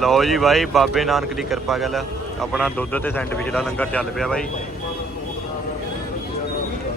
ਲਓ ਜੀ ਬਾਈ, ਬਾਬੇ ਨਾਨਕ ਦੀ ਕਿਰਪਾ ਗੱਲ ਆਪਣਾ ਦੁੱਧ ਤੇ ਸੈਂਡਵਿਚ ਦਾ ਲੰਗਰ ਚੱਲ ਪਿਆ ਬਾਈ।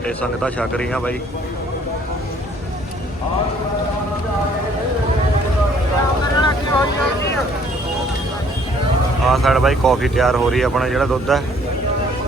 ਤੇ ਸੰਗਤਾਂ ਛਕ ਰਹੀਆਂ ਬਾਈ। ਆਹ ਸਾਡਾ ਬਾਈ ਕਾਫੀ ਤਿਆਰ ਹੋ ਰਹੀ ਹੈ ਆਪਣਾ ਜਿਹੜਾ ਦੁੱਧ ਹੈ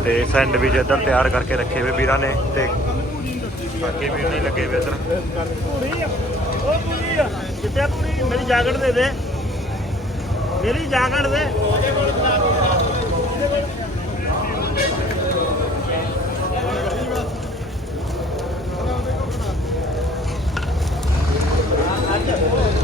ਤੇ ਸੈਂਡਵਿਚ ਇੱਧਰ ਤਿਆਰ ਕਰਕੇ ਰੱਖੇ ਹੋਏ ਵੀਰਾਂ ਨੇ ਤੇ ਬਾਕੀ ਵੀ ਨਹੀਂ ਲੱਗੇ ਹੋਏ ਇੱਧਰ। ਪੂਰੀ ਆ ਉਹ ਪੂਰੀ ਆ ਕਿੱਥੇ ਪੂਰੀ ਮੇਰੀ ਜਾਕਟ ਦੇ ਦੇ। ਮੇਰੀ ਜਾਕਟ ਦੇ।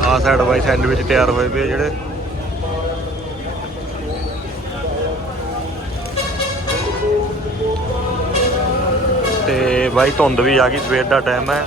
ਆਹ ਸਾਈਡ ਬਾਈ ਸੈਂਡਵਿਚ ਤਿਆਰ ਹੋਏ ਪਏ ਆ ਜਿਹੜੇ। ਤੇ ਬਾਈ ਧੁੰਦ ਵੀ ਆ ਗਈ, ਸਵੇਰ ਦਾ ਟਾਈਮ ਹੈ।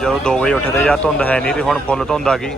ਜਦੋਂ 2 ਵਜੇ ਉੱਠਦੇ ਜਾਂ ਧੁੰਦ ਹੈ ਨਹੀਂ ਤੇ ਹੁਣ ਫੁੱਲ ਧੁੰਦ ਆ ਗਈ।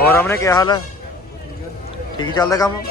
ਹੋਰ ਆਪਣੇ ਕੀ ਹਾਲ ਹੈ? ਠੀਕ ਚੱਲਦਾ ਕੰਮ?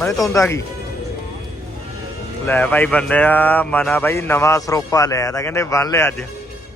ਮੈਂ ਧੁੰਦ ਆ ਗਈ। ਲੈ ਭਾਈ ਬੰਦਿਆ ਮਨਾ ਭਾਈ ਨਵਾਂ ਸਰੋਪਾ ਲਿਆ ਤਾਂ ਕਹਿੰਦੇ ਬੰਨ ਲਿਆ ਅੱਜ।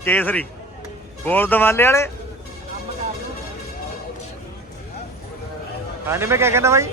ਕੇਸਰੀ ਗੋਲ ਦਵਾਲੇ ਵਾਲੇ? ਹਾਂ ਨਿੰਮੇ ਕਿਆ ਕਹਿੰਦਾ ਭਾਈ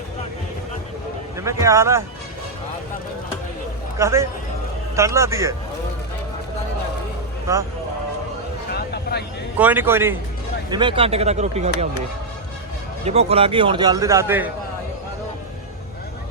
ਨਿੰਮੇ ਕੀ ਹਾਲ ਹੈ ਕਹਦੇ? ਠੰਡ ਲੱਗਦੀ ਹੈ। ਹਾਂ। ਕੋਈ ਨਹੀਂ ਕੋਈ ਨਹੀਂ ਨਿੰਮੇ ਘੰਟੇ ਤੱਕ ਰੋਟੀ ਖਾ ਕੇ ਆਉਂਦੇ ਆ। ਜੇ ਭੁੱਖ ਲੱਗ ਗਈ ਹੁਣ ਜਲਦੀ ਦੱਸ ਦੇ।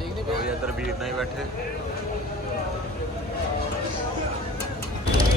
ਕੋਈ ਇੱਧਰ ਵੀਰ ਨਹੀਂ ਬੈਠੇ।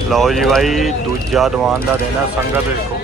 ਲਓ ਜੀ ਭਾਈ ਦੂਜਾ ਦੀਵਾਨ ਦਾ ਦਿਨ ਹੈ ਸੰਗਤ ਦੇਖੋ।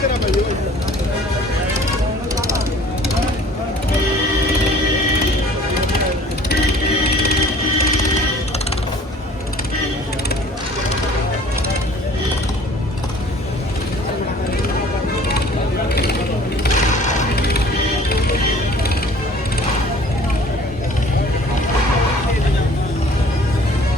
trabalhoso.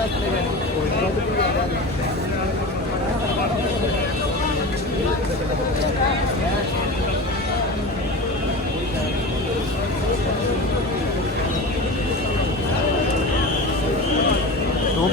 ਤੂੰ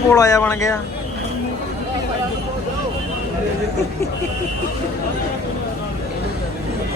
ਭੋਲਾ ਜਿਹਾ ਬਣ ਗਿਆ।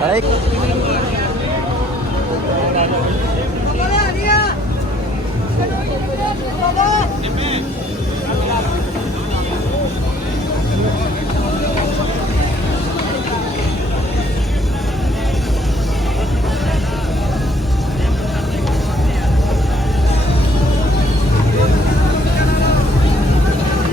ਹਾਏ। ਲਓ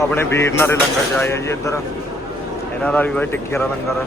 ਆਪਣੇ ਵੀਰ ਨਾਲ ਲੰਗਰ ਚ ਆਏ ਆ ਜੀ ਇੱਧਰ। ਇਹਨਾਂ ਦਾ ਵੀ ਬਾਈ ਟਿੱਕੀ ਦਾ ਲੰਗਰ ਹੈ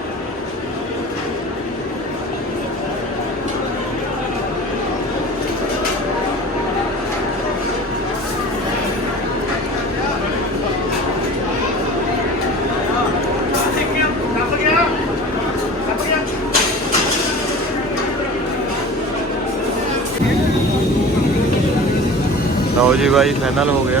ਲਓ ਜੀ ਬਾਈ ਫਾਈਨਲ ਹੋ ਗਿਆ।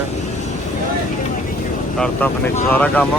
ਕਰਤਾ ਫਨੇ ਸਾਰਾ ਕੰਮ।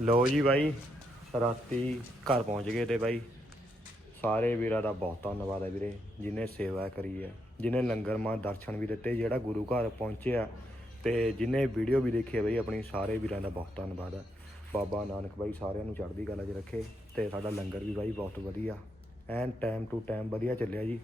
ਲਓ ਜੀ ਬਾਈ, ਰਾਤੀ ਘਰ ਪਹੁੰਚ ਗਏ ਤੇ ਬਾਈ। ਸਾਰੇ ਵੀਰਾਂ ਦਾ ਬਹੁਤ ਧੰਨਵਾਦ ਹੈ ਵੀਰੇ, ਜਿਨੇ ਸੇਵਾ ਕਰੀ ਹੈ, ਜਿਨੇ ਲੰਗਰ ਮਾਂ ਦਰਸ਼ਨ ਵੀ ਦਿੱਤੇ, ਜਿਹੜਾ ਗੁਰੂ ਘਰ ਪਹੁੰਚਿਆ ਤੇ ਜਿਨੇ ਵੀਡੀਓ ਵੀ ਦੇਖੀ ਹੈ ਬਾਈ ਆਪਣੀ ਸਾਰੇ ਵੀਰਾਂ ਦਾ ਬਹੁਤ ਧੰਨਵਾਦ ਹੈ ਬਾਬਾ ਨਾਨਕ ਬਾਈ ਸਾਰਿਆਂ ਨੂੰ ਚੜ੍ਹਦੀ ਕਲਾ 'ਚ ਰੱਖੇ ਤੇ ਸਾਡਾ ਲੰਗਰ ਵੀ ਬਾਈ ਬਹੁਤ ਵਧੀਆ। ਐਨ ਟਾਈਮ ਟੂ ਟਾਈਮ ਵਧੀਆ ਚੱਲਿਆ ਜੀ।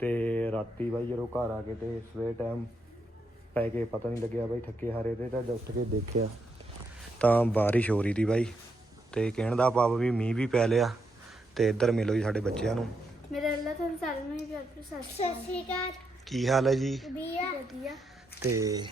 ਤੇ ਰਾਤੀ ਬਾਈ ਜਦੋਂ ਘਰ ਆ ਕੇ ਤੇ ਸਵੇਰ ਟਾਈਮ ਪੈ ਕੇ ਪਤਾ ਨਹੀਂ ਲੱਗਿਆ ਬਾਈ ਥੱਕੇ ਹਾਰੇ ਤੇ ਤਾਂ ਉੱਠ ਕੇ ਦੇਖਿਆ। ਤਾਂ ਬਾਰਿਸ਼ ਹੋ ਰਹੀ ਦੀ ਬਾਈ ਤੇ ਕਹਿਣ ਦਾ ਭਾਵ ਵੀ ਮੀਂਹ ਵੀ ਪੈ ਲਿਆ ਤੇ ਇੱਧਰ ਮਿਲੋ ਜੀ ਸਾਡੇ ਬੱਚਿਆਂ ਨੂੰ। ਮੇਰੇ ਅੱਲਾ ਤੁਹਾਨੂੰ ਸਾਰਿਆਂ ਨੂੰ ਹੀ ਪਿਆਰ ਭਰੀ ਸਤਿ ਸ਼੍ਰੀ ਅਕਾਲ। ਕੀ ਹਾਲ ਹੈ ਜੀ? ਵਧੀਆ। ਤੇ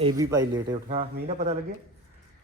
ਇਹ ਵੀ ਭਾਈ ਲੇਟੇ ਉੱਠਾ ਮੀਂਹ ਨਾ ਪਤਾ ਲੱਗਿਆ?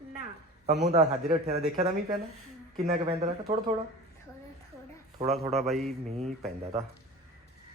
ਨਾ। ਪੰਮੂ ਦਾ ਸਾਜਰੇ ਉੱਠਿਆ ਤਾਂ ਦੇਖਿਆ ਤਾਂ ਮੀਂਹ ਪੈਂਦਾ ਕਿੰਨਾ ਕੁ ਪੈਂਦਾ ਲੱਗਾ ਥੋੜਾ ਥੋੜਾ ਥੋੜਾ ਥੋੜਾ ਥੋੜਾ ਥੋੜਾ ਬਾਈ ਮੀਂਹ ਪੈਂਦਾ ਤਾਂ।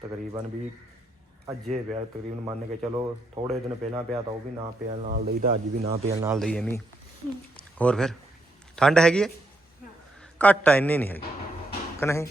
ਤਕਰੀਬਨ ਵੀ ਅੱਜੇ ਪਿਆ ਤਕਰੀਬਨ ਮੰਨ ਕੇ ਚਲੋ ਥੋੜੇ ਦਿਨ ਪਹਿਲਾਂ ਪਿਆ ਤਾਂ ਉਹ ਵੀ ਨਾ ਪਿਆ ਨਾਲ ਲਈ ਤਾਂ ਅੱਜ ਵੀ ਨਾ ਪਿਆ ਨਾਲ ਲਈ ਮੀਂਹ। ਹੋਰ ਫਿਰ? ਠੰਡ ਹੈਗੀ ਹੈ? ਘੱਟ ਆ ਇੰਨੀ ਨਹੀਂ ਹੈਗੀ। ਕਿ ਨਹੀਂ?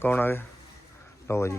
ਕੌਣ ਆ ਗਿਆ? ਲਓ ਜੀ।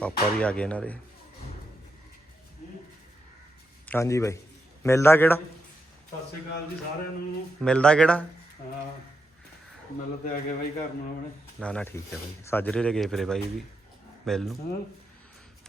ਪਾਪਾ ਵੀ ਆ ਗਏ ਇਹਨਾਂ ਦੇ। ਹਾਂਜੀ ਬਾਈ। ਮਿਲਦਾ ਕਿਹੜਾ? ਸਤਿ ਸ਼੍ਰੀ ਅਕਾਲ ਜੀ ਸਾਰਿਆਂ ਨੂੰ। ਮਿਲਦਾ ਕਿਹੜਾ? ਹਾਂ ਮਿਲ ਤੇ ਆ ਗਏ ਬਾਈ ਘਰ ਨੂੰ ਆਪਣੇ। ਨਾ ਨਾ ਠੀਕ ਹੈ ਬਾਈ। ਸਾਜਰੇ ਦੇ ਗਏ ਫਿਰੇ ਬਾਈ ਵੀ ਮਿਲ ਨੂੰ। ਹਾਂ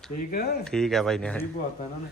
ਠੀਕ ਹੈ? ਠੀਕ ਹੈ ਬਾਈ ਨੇ। ਕੀ ਪਵਾਤਾ ਇਹਨਾਂ ਨੇ।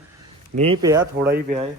ਮੀਂਹ ਪਿਆ ਥੋੜਾ ਹੀ ਪਿਆ ਏ।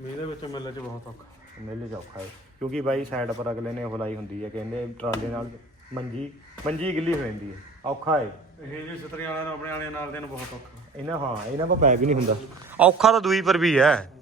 ਮੀਂਹ ਦੇ ਵਿੱਚ ਮਿਲ ਚ ਬਹੁਤ ਔਖਾ। ਮਿਲ ਚੌਖਾ ਏ। ਕਿਉਂਕਿ ਬਾਈ ਸਾਈਡ ਪਰ ਅਗਲੇ ਨੇ ਉਹ ਲਾਈ ਹੁੰਦੀ ਹੈ ਕਹਿੰਦੇ ਟਰਾਲੇ ਨਾਲ ਮੰਜੀ ਮੰਜੀ ਗਿੱਲੀ ਹੋ ਜਾਂਦੀ ਹੈ। ਔਖਾ ਏ। ਇਹ ਜੇ ਛਤਰੀਆਂ ਵਾਲਿਆਂ ਨੂੰ ਆਪਣੇ ਵਾਲਿਆਂ ਨਾਲ ਦੇ ਨੂੰ ਬਹੁਤ ਔਖਾ। ਇਹਨਾਂ ਹਾਂ ਇਹਨਾਂ ਕੋ ਪੈ ਵੀ ਨਹੀਂ ਹੁੰਦਾ। ਔਖਾ ਤਾਂ ਦੂਈ ਪਰ ਵੀ ਹੈ।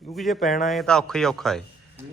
ਕਿਉਂਕਿ ਜੇ ਪੈਣਾ ਏ ਤਾਂ ਔਖਾ ਹੀ ਔਖਾ ਏ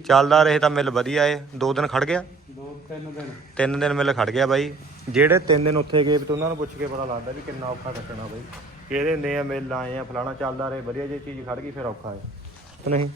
ਚੱਲਦਾ ਰਹੇ ਤਾਂ ਮਿਲ ਵਧੀਆ ਏ ਦੋ ਦਿਨ ਖੜ ਗਿਆ। ਦੋ ਤਿੰਨ ਦਿਨ। ਤਿੰਨ ਦਿਨ ਮਿਲ ਖੜ ਗਿਆ ਬਾਈ। ਜਿਹੜੇ ਤਿੰਨ ਦਿਨ ਉੱਥੇ ਗਏ ਤੇ ਉਹਨਾਂ ਨੂੰ ਪੁੱਛ ਕੇ ਪਤਾ ਲੱਗਦਾ ਵੀ ਕਿੰਨਾ ਔਖਾ ਕੱਟਣਾ ਬਾਈ। ਕਿਹਦੇ ਹੁੰਦੇ ਆ ਮਿਲ ਆਏ ਆ ਫਲਾਣਾ ਚੱਲਦਾ ਰਹੇ ਵਧੀਆ ਜੇ ਚੀਜ਼ ਖੜ ਗਈ ਫਿਰ ਔਖਾ ਹੈ। ਨਹੀਂ?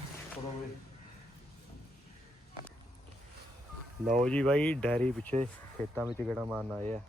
ਲਓ ਜੀ ਬਾਈ ਡੈਰੀ ਪਿੱਛੇ ਖੇਤਾਂ ਵਿੱਚ ਗੇੜਾ ਮਾਰਨ ਆਏ ਆ।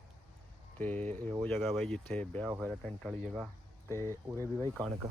ਤੇ ਇਹ ਉਹ ਜਗ੍ਹਾ ਬਾਈ ਜਿੱਥੇ ਵਿਆਹ ਹੋਇਆ ਟੈਂਟ ਵਾਲੀ ਜਗ੍ਹਾ, ਤੇ ਉਰੇ ਵੀ ਬਾਈ ਕਣਕ।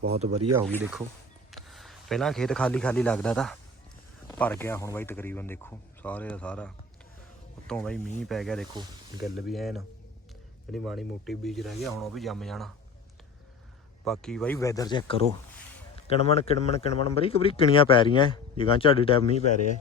ਬਹੁਤ ਵਧੀਆ ਹੋ ਗਈ, ਦੇਖੋ। ਪਹਿਲਾਂ ਖੇਤ ਖਾਲੀ ਖਾਲੀ ਲੱਗਦਾ ਤਾਂ, ਭਰ ਗਿਆ ਹੁਣ ਬਾਈ ਤਕਰੀਬਨ ਦੇਖੋ, ਸਾਰੇ ਦਾ ਸਾਰਾ। ਉਤੋਂ ਬਾਈ ਮੀਂਹ ਪੈ ਗਿਆ, ਦੇਖੋ, ਗੱਲ ਵੀ ਐਨ ਜਿਹੜੀ ਮਾੜੀ ਮੋਟੀ ਬੀਜ ਰਹਿ ਗਿਆ, ਹੁਣ ਉਹ ਵੀ ਜੰਮ ਜਾਣਾ। ਬਾਕੀ ਬਾਈ ਵੈਦਰ ਚੈੱਕ ਕਰੋ। ਕਿਣਮਣ ਕਿਣਮਣ ਕਿਣਮਣ ਬਰੀਕ ਬਰੀਕ ਕਿਣੀਆਂ ਪੈ ਰਹੀਆਂ ਜਿਗਾਂ ਝਾੜੀ ਟਾਈਪ ਮੀਂਹ ਪੈ ਰਿਹਾ।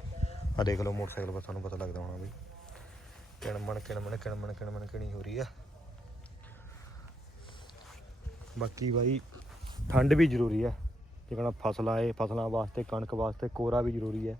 ਆ ਦੇਖ ਲਓ ਮੋਟਰਸਾਈਕਲ ਪਰ ਤੁਹਾਨੂੰ ਪਤਾ ਲੱਗਦਾ ਹੋਣਾ ਬਈ। ਕਿਣਮਣ ਕਿਣਮਣ ਕਿਣਮਣ ਕਿਣਮਣ ਕਿਣੀ ਹੋ ਰਹੀ ਆ। ਬਾਕੀ ਬਾਈ, ਠੰਡ ਵੀ ਜ਼ਰੂਰੀ ਆ। ਜਿਕਣਾ ਫਸਲ ਆਏ, ਫਸਲਾਂ ਵਾਸਤੇ, ਕਣਕ ਵਾਸਤੇ, ਕੋਰਾ ਵੀ ਜ਼ਰੂਰੀ ਹੈ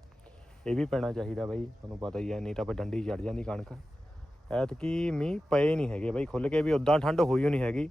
ਇਹ ਵੀ ਪੈਣਾ ਚਾਹੀਦਾ ਬਾਈ, ਤੁਹਾਨੂੰ ਪਤਾ ਹੀ ਹੈ ਨਹੀਂ ਤਾਂ ਆਪਾਂ ਡੰਡੀ ਚੜ ਜਾਂਦੀ ਕਣਕ। ਐਤਕੀ ਮੀਂਹ ਪਏ ਨਹੀਂ ਹੈਗੇ ਬਾਈ ਖੁੱਲ ਕੇ ਵੀ ਉਦਾਂ ਠੰਡ ਹੋਈ ਨਹੀਂ ਹੈਗੀ।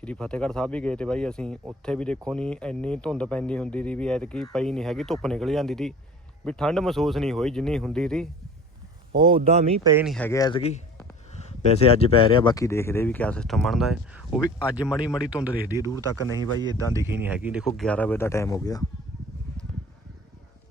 ਸ਼੍ਰੀ ਫਤਿਹਗੜ੍ਹ ਸਾਹਿਬ ਵੀ ਗਏ ਤੇ ਬਾਈ ਅਸੀਂ, ਉੱਥੇ ਵੀ ਦੇਖੋ ਨਹੀਂ ਇੰਨੀ ਧੁੰਦ ਪੈਂਦੀ ਹੁੰਦੀ ਸੀ ਵੀ ਐਤਕੀ ਪਈ ਨਹੀਂ ਹੈਗੀ, ਧੁੱਪ ਨਿਕਲ ਜਾਂਦੀ ਸੀ। ਵੀ ਠੰਡ ਮਹਿਸੂਸ ਨਹੀਂ ਹੋਈ ਜਿੰਨੀ ਹੁੰਦੀ ਸੀ। ਉਹ ਉਦਾਂ ਮੀਂਹ ਪਏ ਨਹੀਂ ਹੈਗੇ ਐਤਕੀ। ਵੈਸੇ ਅੱਜ ਪੈ ਰਿਹਾ, ਬਾਕੀ ਦੇਖਦੇ ਵੀ ਕਿਆ ਸਿਸਟਮ ਬਣਦਾ ਹੈ ਉਹ ਵੀ ਅੱਜ ਮੜੀ ਮੜੀ ਧੁੰਦ ਦੇਖਦੀ ਹੈ ਦੂਰ ਤੱਕ ਨਹੀਂ ਬਾਈ ਇਦਾਂ ਦਿਖੀ ਨਹੀਂ ਹੈਗੀ। ਦੇਖੋ 11 ਵਜੇ ਦਾ ਟਾਈਮ ਹੋ ਗਿਆ।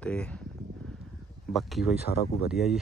ਤੇ ਬਾਕੀ ਬਾਈ ਸਾਰਾ ਕੁਝ ਵਧੀਆ ਜੀ।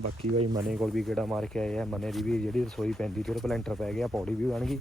ਬਾਕੀ ਬਾਈ ਮਨੇ ਕੋਲ ਵੀ ਕਿਹੜਾ ਮਾਰ ਕੇ ਆਏ ਆ। ਮਨੇ ਦੀ ਵੀ ਜਿਹੜੀ ਰਸੋਈ ਪੈਂਦੀ, ਤੇ ਉਹਦੇ ਕੋਲ ਪੈ ਗਿਆ, ਪੌੜੀ ਵੀ ਬਣ ਗਈ।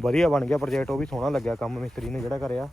ਵਧੀਆ ਬਣ ਗਿਆ ਪ੍ਰੋਜੈਕਟ ਉਹ ਵੀ ਸੋਹਣਾ ਲੱਗਿਆ ਕੰਮ, ਮਿਸਤਰੀ ਨੇ ਜਿਹੜਾ ਕਰਿਆ।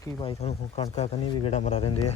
ਬਾਕੀ ਬਾਈ ਤੁਹਾਨੂੰ ਹੁਣ ਕਣਕਾਂ ਕੰਨੀ ਵੀ ਗੇੜਾ ਮਰਾ ਦਿੰਦੇ ਆ।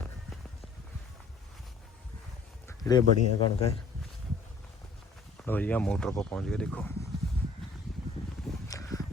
ਜਿਹੜੇ ਬੜੀਆਂ ਕਣਕਾਂ ਲੋ ਜੀ ਆ ਮੋਟਰ ਪਰ ਪਹੁੰਚ ਗਏ, ਦੇਖੋ।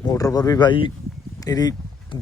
ਮੋਟਰ ਪਰ ਵੀ ਬਾਈ ਇਹਦੀ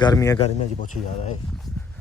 ਗਰਮੀਆਂ ਗਰਮੀਆਂ 'ਚ ਬਹੁਤ ਜ਼ਿਆਦਾ ਹੈ।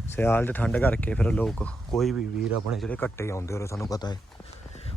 ਸਿਆਲ ਤੇ ਠੰਡ ਕਰਕੇ ਫਿਰ ਲੋਕ ਕੋਈ ਵੀ ਵੀਰ ਆਪਣੇ ਜਿਹੜੇ ਘੱਟੇ ਆਉਂਦੇ ਹੋਰੇ ਤੁਹਾਨੂੰ ਪਤਾ ਹੈ।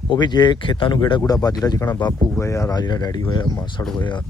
ਉਹ ਵੀ ਜੇ ਖੇਤਾਂ ਨੂੰ ਗੇੜਾ ਗੂੜਾ ਵੱਜਦਾ ਜਿਕਣਾ ਬਾਪੂ ਹੋਇਆ ਰਾਜਰਾ ਡੈਡੀ ਹੋਇਆ, ਮਾਸੜ ਹੋਇਆ,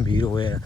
ਵੀਰ ਹੋਇਆ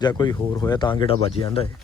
ਜਾਂ ਕੋਈ ਹੋਰ ਹੋਇਆ ਤਾਂ ਗੇੜਾ ਵੱਜ ਜਾਂਦਾ ਹੈ।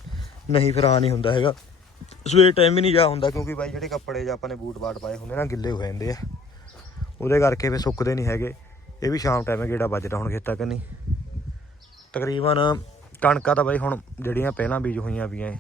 ਨਹੀਂ ਫਿਰ ਆ ਨਹੀਂ ਹੁੰਦਾ ਹੈਗਾ। ਸਵੇਰ ਟਾਈਮ ਵੀ ਨਹੀਂ ਜਾ ਹੁੰਦਾ ਕਿਉਂਕਿ ਬਾਈ ਜਿਹੜੇ ਕੱਪੜੇ ਜਾਂ ਆਪਾਂ ਨੇ ਬੂਟ ਬਾਟ ਪਾਏ ਹੁੰਦੇ ਨਾ, ਗਿੱਲੇ ਹੋ ਜਾਂਦੇ ਆ। ਉਹਦੇ ਕਰਕੇ ਫਿਰ ਸੁੱਕਦੇ ਨਹੀਂ ਹੈਗੇ। ਇਹ ਵੀ ਸ਼ਾਮ ਟਾਈਮ ਗੇੜਾ ਵੱਜਦਾ ਹੁਣ ਖੇਤਾਂ ਕੰਨੀ। ਤਕਰੀਬਨ ਕਣਕਾਂ ਤਾਂ ਬਾਈ ਹੁਣ ਜਿਹੜੀਆਂ ਪਹਿਲਾਂ ਬੀਜ ਹੋਈਆਂ ਪਈਆਂ ਏ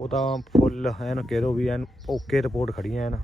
ਉਹ ਤਾਂ ਫੁੱਲ ਐਨ ਕਹਿ ਦੋ ਵੀ ਐਨ ਓਕੇ ਰਿਪੋਰਟ ਖੜੀਆਂ ਐਨ।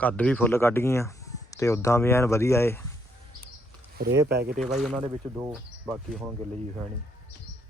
ਕੱਦ ਵੀ ਫੁੱਲ ਕੱਢ ਗਈਆਂ ਤੇ ਉਦਾਂ ਵੀ ਐਨ ਵਧੀਆ ਏ ਰੇ ਪੈ ਕੇ ਤੇ ਬਾਈ ਉਹਨਾਂ ਦੇ ਵਿੱਚ ਦੋ, ਬਾਕੀ ਹੁਣ ਗਿੱਲੇ ਜੀ ਖਾਣੀ।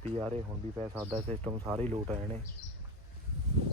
ਪੀਆਰੇ ਹੁਣ ਵੀ ਪੈ ਸਕਦਾ ਸਿਸਟਮ ਸਾਰੇ ਹੀ ਲੋਟ ਆਏ ਨੇ।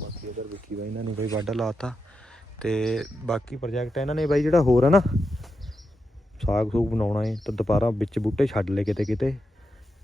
ਬਾਕੀ ਇਧਰ ਵਿੱਕੀ ਬਾਈ, ਇਹਨਾਂ ਨੇ ਬਾਈ ਵਾਢਾ ਲਾਤਾ। ਤੇ ਬਾਕੀ ਪ੍ਰੋਜੈਕਟ ਇਹਨਾਂ ਨੇ ਬਾਈ ਜਿਹੜਾ ਹੋਰ ਆ ਨਾ, ਸਾਗ ਸੂਗ ਬਣਾਉਣਾ ਏ, ਤਾਂ ਦੁਬਾਰਾ ਵਿੱਚ ਬੂਟੇ ਛੱਡ ਲਏ ਕਿਤੇ ਕਿਤੇ।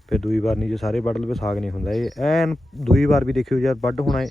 ਫਿਰ ਦੂਈ ਵਾਰ ਨਹੀਂ ਜੇ ਸਾਰੇ ਵੱਢ ਲਵੇ, ਸਾਗ ਨਹੀਂ ਹੁੰਦਾ। ਇਹ ਐਨ ਦੂਈ ਵਾਰ ਵੀ ਦੇਖਿਓ ਜਦ ਵੱਢ ਹੋਣਾ ਏ,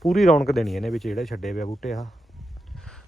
ਪੂਰੀ ਰੌਣਕ ਦੇਣੀ ਇਹਨੇ ਵਿੱਚ, ਜਿਹੜੇ ਛੱਡੇ ਪਿਆ ਬੂਟੇ ਆ।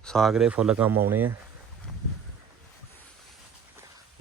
ਸਾਗ ਦੇ ਫੁੱਲ ਕੰਮ ਆਉਣੇ ਆ।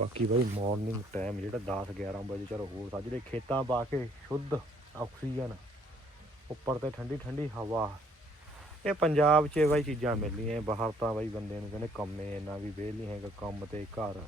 ਬਾਕੀ ਬਾਈ ਮਾਰਨਿੰਗ ਟਾਈਮ ਜਿਹੜਾ 10 11 ਵਜੇ ਚਲੋ ਹੋਰ ਸੱਜਦੇ ਖੇਤਾਂ ਪਾ ਕੇ ਸ਼ੁੱਧ ਆਕਸੀਜਨ, ਉੱਪਰ ਤੇ ਠੰਡੀ ਠੰਡੀ ਹਵਾ। ਇਹ ਪੰਜਾਬ 'ਚ ਬਾਈ ਚੀਜ਼ਾਂ ਮਿਲਦੀਆਂ ਬਾਹਰ ਤਾਂ ਬਾਈ ਬੰਦੇ ਨੂੰ ਕਹਿੰਦੇ ਕੰਮੇ ਇੰਨਾ ਵੀ ਵੇਲ ਨਹੀਂ ਹੈਗਾ, ਕੰਮ ਤੇ ਘਰ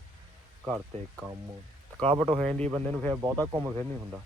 ਘਰ ਤੇ ਕੰਮ। ਥਕਾਵਟ ਹੋ ਜਾਂਦੀ ਬੰਦੇ ਨੂੰ, ਫਿਰ ਬਹੁਤਾ ਘੁੰਮ ਫਿਰ ਨਹੀਂ ਹੁੰਦਾ।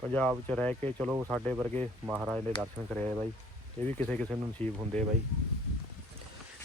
ਪੰਜਾਬ 'ਚ ਰਹਿ ਕੇ ਚਲੋ ਸਾਡੇ ਵਰਗੇ ਮਹਾਰਾਜ ਦੇ ਦਰਸ਼ਨ ਕਰਿਆ ਬਾਈ, ਇਹ ਵੀ ਕਿਸੇ ਕਿਸੇ ਨੂੰ ਨਸੀਬ ਹੁੰਦੇ ਬਾਈ।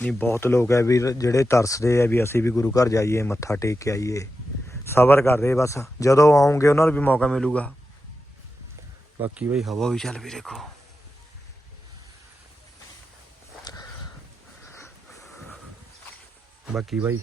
ਨਹੀਂ, ਬਹੁਤ ਲੋਕ ਹੈ ਵੀ ਜਿਹੜੇ ਤਰਸਦੇ ਆ ਵੀ ਅਸੀਂ ਵੀ ਗੁਰੂ ਘਰ ਜਾਈਏ, ਮੱਥਾ ਟੇਕ ਕੇ ਆਈਏ। ਸਬਰ ਕਰ ਰਹੇ ਬਸ। ਜਦੋਂ ਆਉਂਗੇ, ਉਹਨਾਂ ਨੂੰ ਵੀ ਮੌਕਾ ਮਿਲੂਗਾ। ਬਾਕੀ ਬਈ, ਹਵਾ ਵੀ ਚੱਲ ਵੀ ਦੇਖੋ। ਬਾਕੀ ਬਾਈ,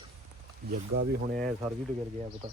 ਜੱਗਾ ਵੀ ਹੁਣੇ ਆਇਆ, ਸਰ ਵੀ ਤੇ ਗਿਰ ਗਿਆ ਪਤਾ।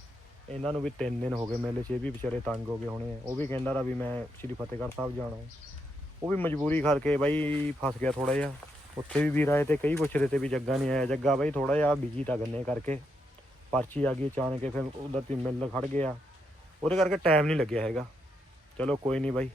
ਇਹਨਾਂ ਨੂੰ ਵੀ 3 ਦਿਨ ਹੋ ਗਏ, ਮੇਲੇ 'ਚ ਇਹ ਵੀ ਵਿਚਾਰੇ ਤੰਗ ਹੋ ਗਏ ਹੋਣੇ ਉਹ ਵੀ ਕਹਿੰਦਾ ਰਾ ਵੀ ਮੈਂ ਸ਼੍ਰੀ ਫਤਿਹਗੜ੍ਹ ਸਾਹਿਬ ਜਾਣਾ। ਉਹ ਵੀ ਮਜਬੂਰੀ ਕਰਕੇ ਬਾਈ, ਫਸ ਗਿਆ ਥੋੜਾ ਜਿਹਾ। ਉੱਥੇ ਵੀ ਵੀਰ ਆਏ ਤੇ ਕਈ ਪੁੱਛ ਰਹੇ ਤੇ ਵੀ ਜੱਗਾ ਨਹੀਂ ਆਇਆ। ਜੱਗਾ ਬਾਈ ਥੋੜਾ ਜਿਹਾ ਬਿਜ਼ੀ ਤਾਂ ਗੰਨੇ ਕਰਕੇ। ਪਰਚੀ ਆ ਗਈ ਅਚਾਨਕ ਹੀ, ਫਿਰ ਉਹਦਾ ਤੇ ਮਿਲ ਖੜ ਗਿਆ। ਉਹਦੇ ਕਰਕੇ ਟਾਈਮ ਨਹੀਂ ਲੱਗਿਆ ਹੈਗਾ। ਚਲੋ ਕੋਈ ਨਹੀਂ ਬਾਈ।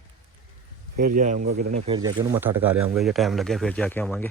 ਫਿਰ ਜਾਊਂਗਾ ਕਿਤੇ ਨੇ ਫਿਰ ਜਾ ਕੇ ਉਹਨੂੰ ਮੱਥਾ ਟਿਕਾ ਲਿਆਉਂਗਾ ਜੇ ਟਾਈਮ ਲੱਗਿਆ ਫਿਰ ਜਾ ਕੇ ਆਵਾਂਗੇ।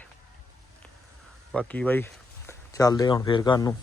ਬਾਕੀ ਬਾਈ ਚੱਲਦੇ ਹਾਂ ਹੁਣ ਫਿਰ ਘਰ ਨੂੰ।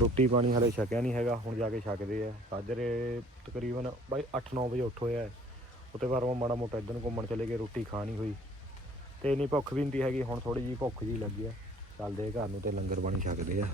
ਰੋਟੀ ਪਾਣੀ ਹਲੇ ਛਕਿਆ ਨਹੀਂ ਹੈਗਾ। ਹੁਣ ਜਾ ਕੇ ਛਕਦੇ ਆ। ਸਾਜਰੇ ਤਕਰੀਬਨ ਬਾਈ 8-9 ਵਜੇ ਉੱਠ ਹੋਇਆ। ਹੈ ਉਤੇ ਬਾਅਦ ਉਹ ਮਾੜਾ ਮੋਟਾ ਇੱਧਰ ਨੂੰ ਘੁੰਮਣ ਚਲੇ ਗਏ। ਰੋਟੀ ਖਾ ਨਹੀਂ ਹੋਈ। ਤੇ ਇੰਨੀ ਭੁੱਖ ਵੀ ਹੁੰਦੀ ਹੈਗੀ, ਹੁਣ ਥੋੜੀ ਜੀ ਭੁੱਖ ਜੀ ਲੱਗੀ ਆ। ਚੱਲਦੇ ਆ ਘਰ ਨੂੰ ਤੇ ਲੰਗਰ ਪਾਣੀ ਛਕਦੇ ਆ।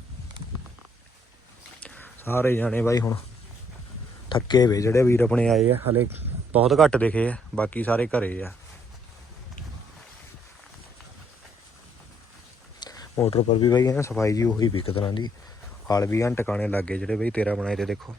ਸਾਰੇ ਜਾਣੇ ਬਾਈ ਹੁਣ ਥੱਕੇ ਵੇ, ਜਿਹੜੇ ਵੀਰ ਆਪਣੇ ਆਏ ਆ, ਹਲੇ ਬਹੁਤ ਘੱਟ ਦਿਖੇ ਆ, ਬਾਕੀ ਸਾਰੇ ਘਰੇ ਆ। ਮੋਟਰ ਪਰ ਵੀ ਬਾਈ ਹੈ ਸਫ਼ਾਈ ਜੀ ਉਹੀ ਵੀ ਤਰ੍ਹਾਂ ਦੀ ਹਾਲ ਵੀ ਹਨ ਟਿਕਾਣੇ ਲੱਗੇ ਜਿਹੜੇ ਬਈ ਤੇਰਾ ਬਣਾਏ ਤੇ ਦੇਖੋ।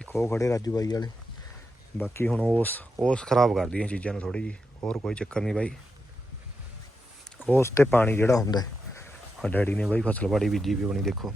ਇੱਕ ਉਹ ਖੜੇ ਰਾਜੂ ਬਾਈ ਵਾਲੇ। ਬਾਕੀ ਹੁਣ ਉਸ ਉਸ ਖਰਾਬ ਕਰਦੀਆਂ ਚੀਜ਼ਾਂ ਨੂੰ ਥੋੜੀ ਜੀ ਹੋਰ ਕੋਈ ਚੱਕਰ ਨਹੀਂ ਬਾਈ। ਉਸ ਤੇ ਪਾਣੀ ਜਿਹੜਾ ਹੁੰਦਾ ਆ ਡੈਡੀ ਨੇ ਬਾਈ ਫਸਲਬਾੜੀ ਬੀਜੀ ਵੀ ਬਣੀ ਦੇਖੋ।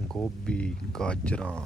ਗੋਭੀ, ਗਾਜਰਾਂ,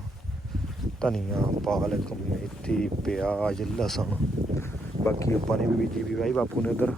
ਧਨੀਆ, ਪਾਲਕ, ਮੇਥੀ, ਪਿਆਜ਼, ਲਸਣ। ਬਾਕੀ ਆਪਾਂ ਨੇ ਵੀ ਬੀਜੀ ਵੀ ਬਾਈ ਬਾਪੂ ਨੇ ਉਧਰ।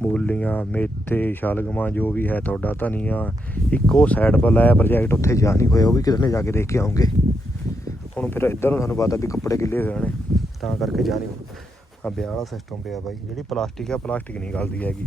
ਮੂਲੀਆਂ, ਮੇਥੇ, ਸ਼ਲਗਮਾਂ, ਜੋ ਵੀ ਹੈ ਤੁਹਾਡਾ, ਧਨੀਆ। ਇੱਕੋ ਸਾਈਡ ਪਰ ਲਾਇਆ ਪ੍ਰੋਜੈਕਟ ਉੱਥੇ ਜਾ ਨਹੀਂ ਹੋਇਆ, ਉਹ ਵੀ ਕਿਤੇ ਨੇ ਜਾ ਕੇ ਦੇਖ ਕੇ ਆਉਂਗੇ। ਹੁਣ ਫਿਰ ਇੱਧਰ ਨੂੰ ਤੁਹਾਨੂੰ ਪਤਾ ਵੀ ਕੱਪੜੇ ਗਿੱਲੇ ਹੋਏ ਨੇ ਤਾਂ ਕਰਕੇ ਜਾ ਨਹੀਂ ਆ ਵਿਆਹ ਵਾਲਾ ਸਿਸਟਮ ਪਿਆ ਬਾਈ, ਜਿਹੜੀ ਪਲਾਸਟਿਕ ਆ, ਪਲਾਸਟਿਕ ਨਹੀਂ ਗਲਦੀ ਹੈਗੀ।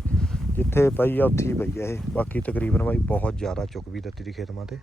ਜਿੱਥੇ ਪਈ ਆ, ਉੱਥੇ ਹੀ ਪਈ ਆ ਇਹ। ਬਾਕੀ ਤਕਰੀਬਨ ਬਾਈ ਬਹੁਤ ਜ਼ਿਆਦਾ ਚੁੱਕ ਵੀ ਦਿੱਤੀ ਦੀ ਖੇਤਮਾਂ ਤੇ।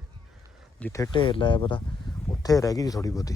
ਜਿੱਥੇ ਢੇਰ ਲਾਇਆ ਪਤਾ, ਉੱਥੇ ਰਹਿ ਗਈ ਜੀ ਥੋੜੀ ਬਹੁਤੀ।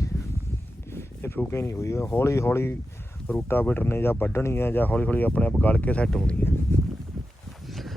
ਇਹ ਫੂਕੇ ਨਹੀਂ ਹੋਈ ਹੌਲੀ ਹੌਲੀ ਰੂਟਾਵੇਟਰ ਨੇ ਜਾਂ ਵੱਢਣੀ ਹੈ ਜਾਂ ਹੌਲੀ ਹੌਲੀ ਆਪਣੇ ਆਪ ਗਲ ਕੇ ਸੈੱਟ ਹੋਣੀ ਹੈ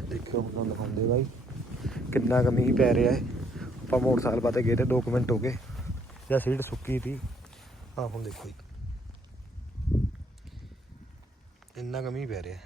ਦੇਖਿਓ ਹੁਣ ਤੁਹਾਨੂੰ ਦਿਖਾਉਂਦੇ ਬਾਈ, ਕਿੰਨਾ ਕਮੀ ਪੈ ਰਿਹਾ ਹੈ। ਆਪਾਂ ਮੋਟਰਸਾਈਕਲ ਪਾਤੇ ਗਏ ਤੇ 2 ਮਿੰਟ ਹੋ ਗਏ, ਜਾਂ ਸੀਟ ਸੁੱਕੀ ਸੀ ਆ ਹੁਣ ਦੇਖੋ ਜੀ ਇੰਨਾ ਕੁ ਮੀਂਹ ਪੈ ਰਿਹਾ।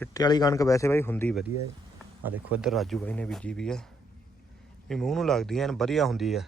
ਚਿੱਟੇ ਵਾਲੀ ਕਣਕ ਵੈਸੇ ਬਾਈ ਹੁੰਦੀ ਵਧੀਆ ਹੈ ਆ ਦੇਖੋ ਇੱਧਰ ਰਾਜੂ ਬਾਈ ਨੇ ਬੀਜੀ ਵੀ ਹੈ ਇਹ ਮੂੰਹ ਨੂੰ ਲੱਗਦੀ ਐ ਵਧੀਆ ਹੁੰਦੀ ਹੈ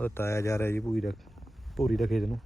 ਉਹ ਤਾਇਆ ਜਾ ਰਿਹਾ ਜੀ ਪੂਰੀ ਦਾ ਪੂਰੀ ਦਾ ਖੇਤ ਨੂੰ।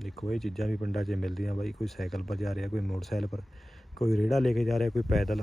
ਦੇਖੋ ਇਹ ਚੀਜ਼ਾਂ ਵੀ ਪਿੰਡਾਂ 'ਚ ਮਿਲਦੀਆਂ ਬਾਈ। ਕੋਈ ਸਾਈਕਲ ਪਰ ਜਾ ਰਿਹਾ, ਕੋਈ ਮੋਟਰਸਾਈਕਲ ਪਰ, ਕੋਈ ਰੇੜਾ ਲੈ ਕੇ ਜਾ ਰਿਹਾ, ਕੋਈ ਪੈਦਲ।